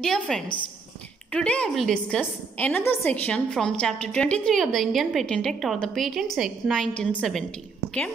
Dear friends, today I will discuss another section from chapter 23 of the Indian Patent Act or the Patents Act 1970. Okay.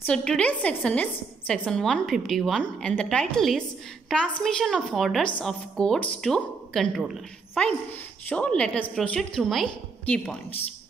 So today's section is section 151 and the title is Transmission of Orders of Courts to Controller. Fine. So let us proceed through my key points.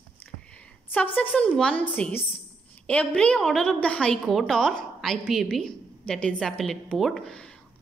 Subsection 1 says every order of the High Court or IPAB that is appellate board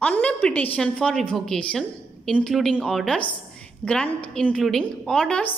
on a petition for revocation including orders grant including orders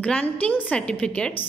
granting certificates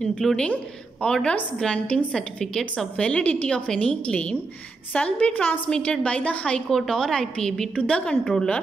including orders granting certificates of validity of any claim shall be transmitted by the high court or IPAB to the controller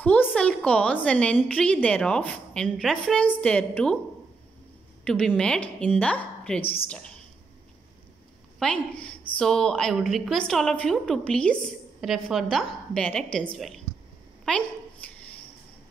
who shall cause an entry thereof and reference thereto to be made in the register. Fine. So i would request all of you to please refer the direct as well fine?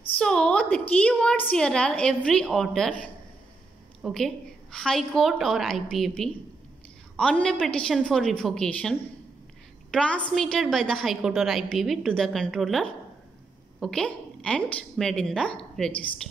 So the keywords here are every order okay high court or ipab on a petition for revocation transmitted by the high court or ipab to the controller okay and made in the register.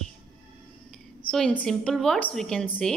So in simple words we can say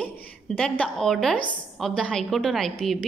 that the orders of the high court or ipab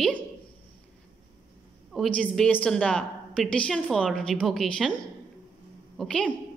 which is based on the petition for revocation okay?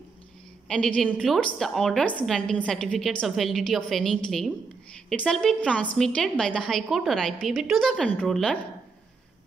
And it includes the orders granting certificates of validity of any claim. It shall be transmitted by the high court or ipab to the controller.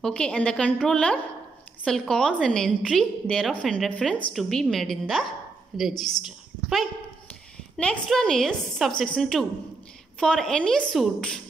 Okay? And the controller shall cause an entry thereof and reference to be made in the register. Fine. Next one is subsection 2 for any suit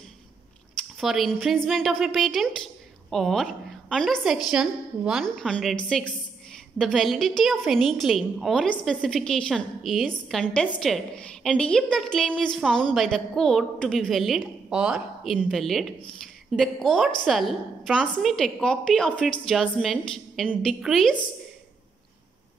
for infringement of a patent or under section 106 the validity of any claim or a specification is contested. And if that claim is found by the court to be valid or invalid, the court shall transmit a copy of its judgment and decrees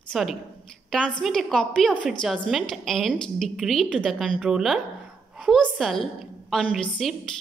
sorry transmit a copy of its judgment and decree to the controller who shall on receipt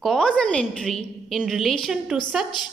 cause an entry in relation to such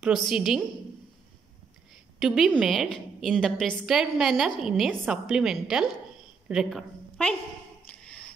proceeding to be made in the prescribed manner in a supplemental record. Fine.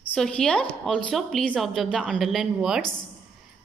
So here also please observe the underlined words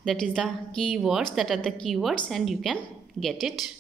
that is the key words that are the keywords and you can get it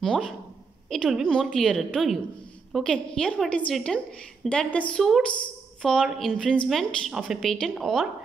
more. It will be more clearer to you. Okay, here what is written that the suits for infringement of a patent or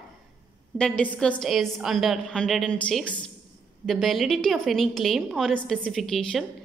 that discussed is under 106 the validity of any claim or a specification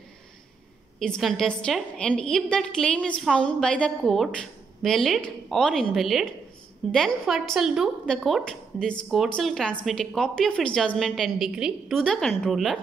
is contested and if that claim is found by the court valid or invalid then what shall do the court? This court shall transmit a copy of its judgment and decree to the controller.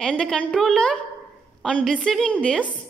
And the controller on receiving this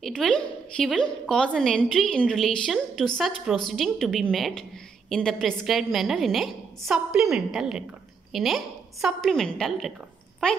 it will he will cause an entry in relation to such proceeding to be made in the prescribed manner in a supplemental record in a supplemental record. Fine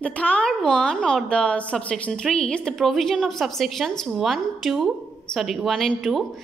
the third one or the subsection 3 is the provision of subsections 1, 2, sorry 1 and 2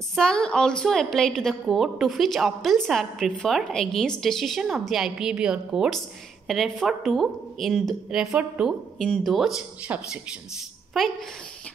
shall also apply to the court to which appeals are preferred against decision of the IPAB or courts referred to in referred to in those subsections. Fine.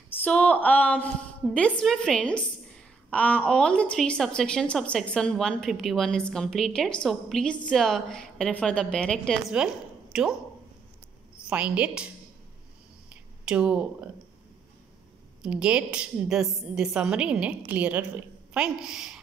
So uh, this way friends uh, all the three subsections of section 151 is completed. So please uh, refer the bare act as well to find it to get this the summary in a clearer way. Fine.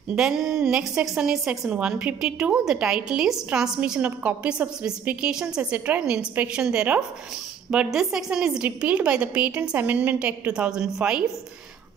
Then next section is section 152 the title is transmission of copies of specifications etc and inspection thereof. But this section is repealed by the patents amendment act 2005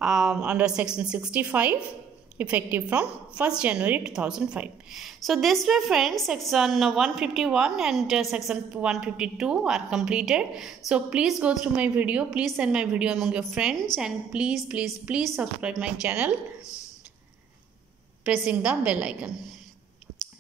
um, under section 65 effective from 1st January 2005. So this way friends section 151 and uh, section 152 are completed. So please go through my video. Please send my video among your friends and please please please subscribe my channel pressing the bell icon.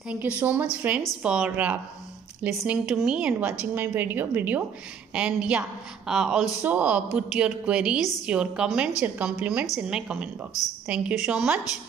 Thank you so much friends for uh, listening to me and watching my video video. And yeah uh, also uh, put your queries your comments your compliments in my comment box. Thank you so much.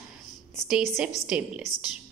Stay safe stay blessed